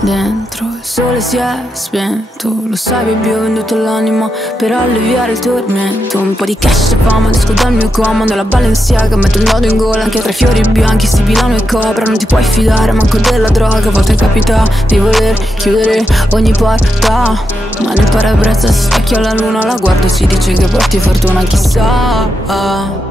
dentro Il sole si è spento. Lo sai baby ho venduto l'anima Per alleviare il tormento. Un po' di cash e fama Esco dal mio comodo La Balenciaga Metto il nodo in gola. Anche tra i fiori bianchi Sibilano e copra. Non ti puoi fidare manco della droga. A volte capita di voler chiudere ogni porta. Ma nel parabrezza si specchia la luna La guardo si dice che porti fortuna Chissà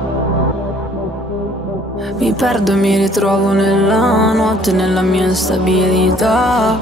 mi perdo e mi ritrovo nella notte, nella mia instabilità.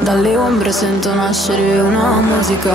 Dalle ombre sento nascere una musica.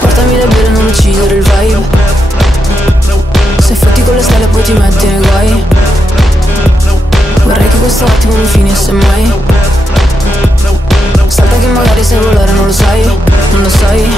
Portami da bere, non uccidere il vibe. Se fatti con le stelle poi ti metti nei guai. Vorrei che questo attimo non finisse mai. Salta che magari sai volare, non lo sai, non lo sai.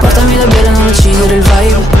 Portami da bere, non uccidere il vibe.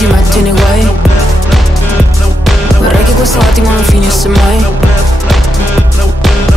Ti metti nei guai. Vorrei che questo attimo non finisse mai.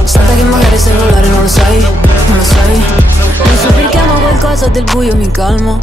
Salta che magari sai volare, non lo sai, non lo sai. Non so perché ma qualcosa del buio mi calma.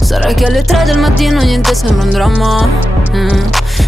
Sarà che alle tre del mattino niente sembra un dramma. Mm.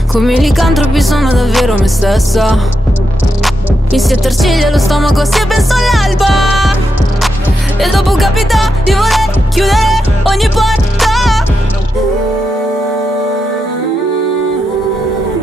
Come i licantropi sono davvero me stessa. Mi si attorciglia lo stomaco se penso all'alba E dopo capita di voler chiudere ogni porta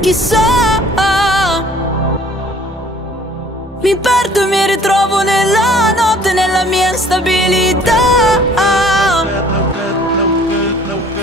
chissà. Mi perdo e mi ritrovo nella notte, nella mia instabilità.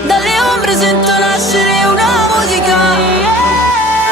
Dalle ombre sento nascere una musica.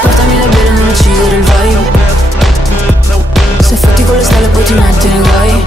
Portami da bere, non uccidere il vibe Se fatti con le stelle poi ti metti nei guai.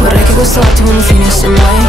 Vorrei che questo attimo non finisse mai.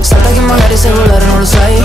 Salta che magari sai volare, non lo sai